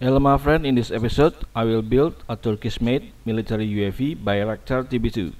Hello my friend, in this episode I will build a Turkish-made military UAV Bayraktar TB2.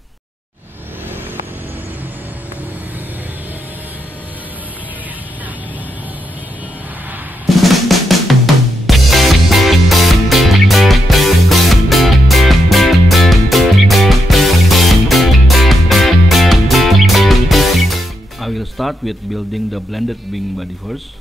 I will start with building the blended wing body first,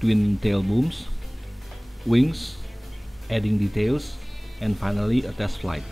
twin tail booms, wings, adding details, and finally a test flight.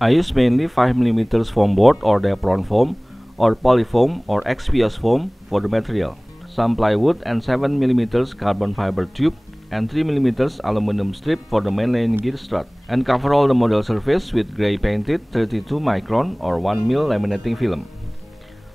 I use mainly 5mm foam board or Depron foam or polyfoam or XPS foam for the material, some plywood and 7mm carbon fiber tube and 3mm aluminum strip for the main landing gear strut and cover all the model surface with gray painted 32 micron or 1 mil laminating film.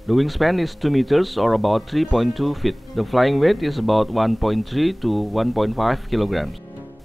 The wingspan is 2 meters or about 3.2 feet. The flying weight is about 1.3 to 1.5 kilograms.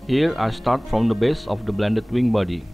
Here I start from the base of the blended wing body.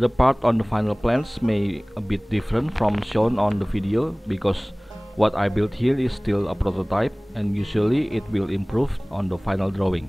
The part on the final plans may a bit different from shown on the video because what I built here is still a prototype and usually it will improve on the final drawing.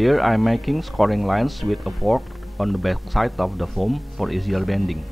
Here I am making scoring lines with a fork on the back side of the foam for easier bending.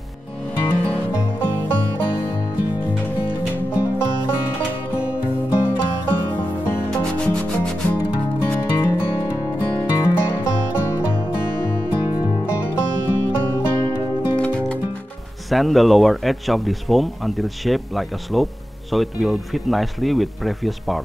Sand the lower edge of this foam until shaped like a slope so it will fit nicely with previous part.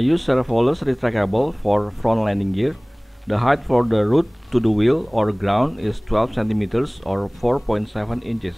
Use servoless retractable for front landing gear. The height for the root to the wheel or ground is 12 cm or 4.7 inches.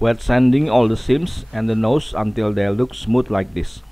wet sanding all the seams and the nose until they look smooth like this.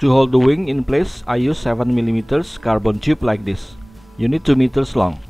To hold the wing in place, I use 7mm carbon tube like this. You need 2 meters long.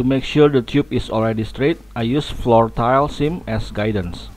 To make sure the tube is already straight, I use floor tile seam as guidance.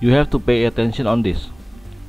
You have to pay attention on this.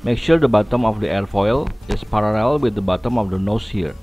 Make sure the bottom of the airfoil is parallel with the bottom of the nose here.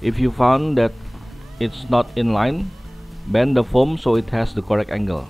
If you found that it's not in line, bend the foam so it has the correct angle.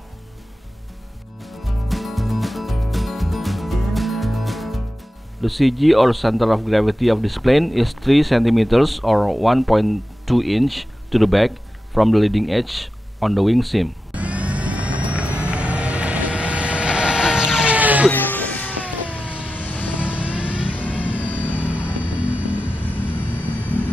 The CG or center of gravity of this plane is 3 cm or 1.2 inch to the back from the leading edge on the wing seam.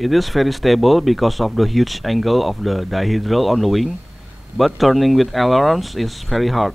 It is very stable because of the huge angle of the dihedral on the wing, but turning with ailerons is very hard.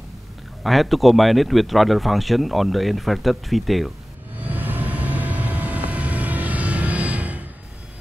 I had to combine it with rudder function on the inverted V-tail.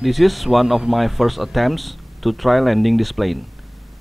This is one of my first attempts to try landing this plane.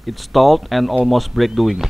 It stalled and almost broke the wing.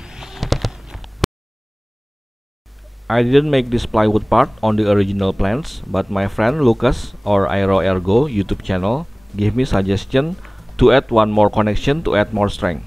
I didn't make this plywood part on the original plans, but my friend Lucas or Aero Ergo YouTube channel give me suggestion to add one more connection to add more strength.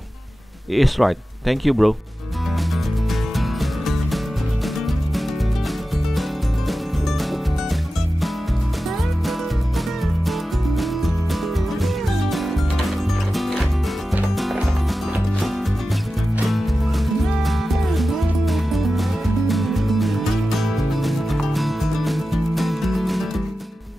He is right. Thank you bro.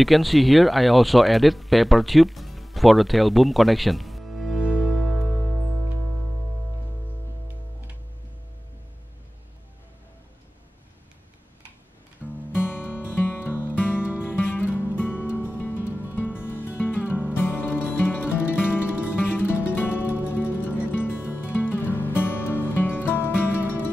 You can see here I also added paper tube for the tail boom connection.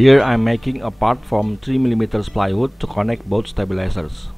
Here I'm making a part from 3mm plywood to connect both stabilizers.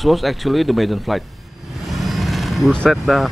This was actually the maiden flight. Buset dah.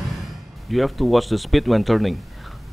You have to watch the speed when turning.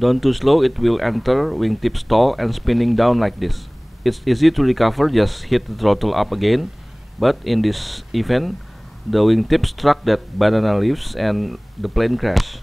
Don't too slow, it will enter wingtip stall and spinning down like this. It's easy to recover, just hit the throttle up again. But in this event, the wingtip struck that banana leaves and the plane crashed.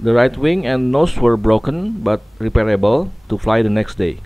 The right wing and nose were broken but repairable to fly the next day.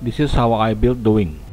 This is how I built the wing.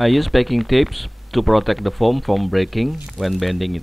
I use packing tapes to protect the foam from breaking when bending it.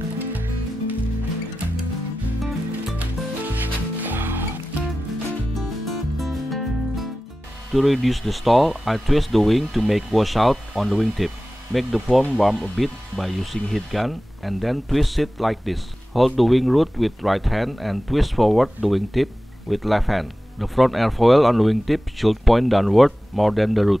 To reduce the stall, I twist the wing to make washout on the wingtip. Make the foam warm a bit by using heat gun and then twist it like this. Hold the wing root with right hand and twist forward the wingtip with left hand. The front airfoil on the wingtip should point downward more than the root.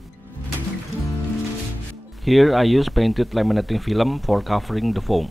Here I use painted laminating film for covering the foam.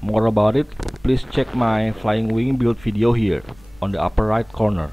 More about it, please check my flying wing build video here on the upper right corner.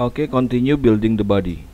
Okay, continue building the body.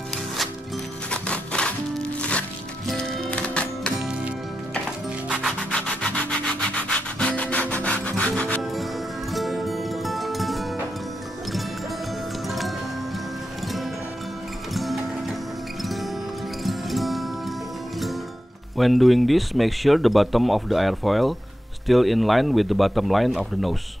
When doing this, make sure the bottom of the airfoil still in line with the bottom line of the nose.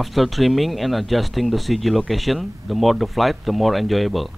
After trimming and adjusting the CG location, the more the flight, the more enjoyable.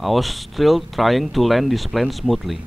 I was still trying to land this plane smoothly.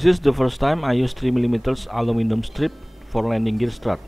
This is the first time I use 3mm aluminum strip for landing gear strut.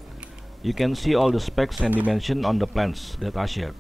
You can see all the specs and dimension on the plans that I shared.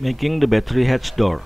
Making the battery hatch door.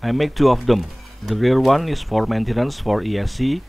I make two of them. The rear one is for maintenance for ESC,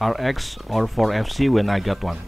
RX or for FC when I got one.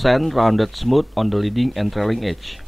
Sand rounded smooth on the leading and trailing edge.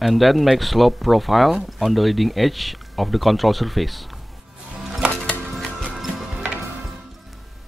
And then make slope profile on the leading edge of the control surface.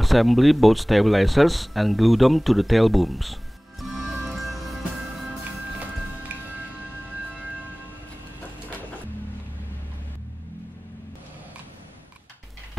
Assembly both stabilizers and glue them to the tail booms.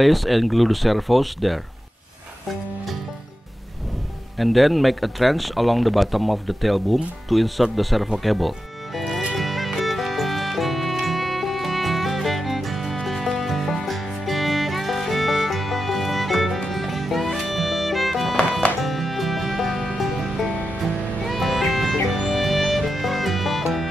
Place and glue the servos there. And then make a trench along the bottom of the tail boom to insert the servo cable.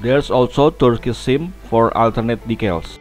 There's also Turkish seam for alternate decals.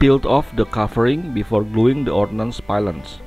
Peeled off the covering before gluing the ordnance pylons.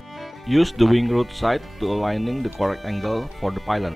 Use the wing root side to aligning the correct angle for the pylon.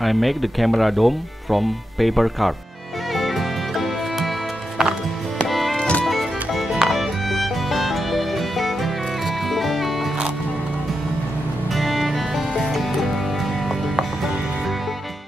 I make the camera dome from paper card.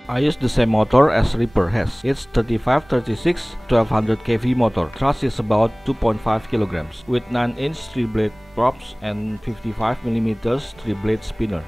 I use the same motor as Reaper has. It's 3536 1200 kV motor. Thrust is about 2.5 kilograms with 9 inch 3 blade props and 55 millimeters 3 blade spinner.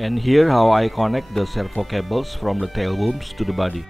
And here how I connect the servo cables from the tail booms to the body.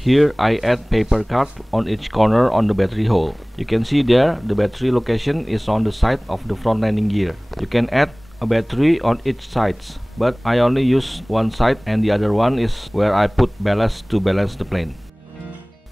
Here I add paper card on each corner on the battery hole. You can see there the battery location is on the side of the front landing gear. You can add a battery on each sides but I only use one side and the other one is where I put ballast to balance the plane.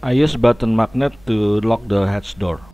I use button magnet to lock the hatch door.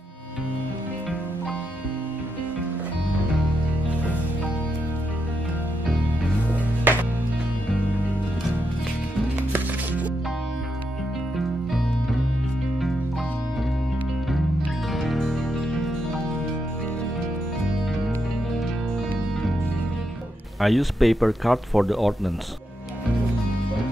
I use paper card for the ordnance.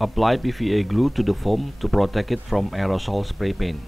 Apply PVA glue to the foam to protect it from aerosol spray paint.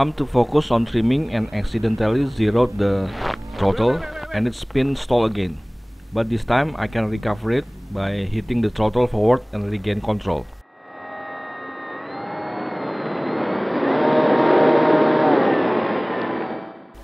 I'm to focus on trimming and accidentally zeroed the throttle and it spin stall again. But this time I can recover it by hitting the throttle forward and regain control.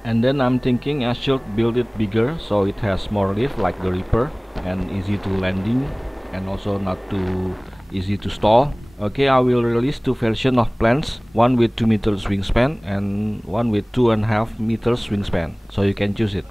and then I'm thinking I should build it bigger so it has more lift like the Reaper and easy to landing and also not too easy to stall okay I will release two versions of planes one with 2 meters wingspan and one with two and a half meters wingspan. So you can choose it.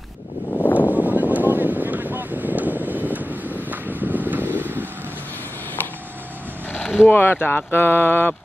Wah, cakep.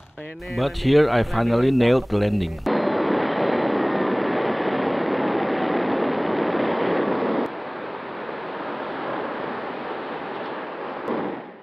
but here I finally nailed the landing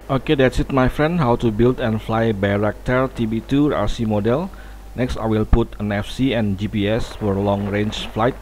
Okay, that's it my friend, how to build and fly Bayraktar TB2 RC model. Next I will put an FC and GPS for long range flight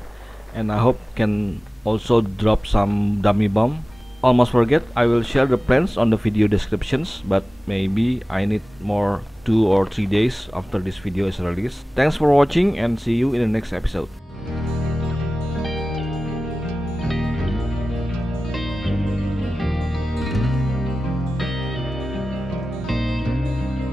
and I hope can also drop some dummy bomb. Almost forget, I will share the plans on the video descriptions but maybe I need more 2 or 3 days after this video is released. Thanks for watching and see you in the next episode.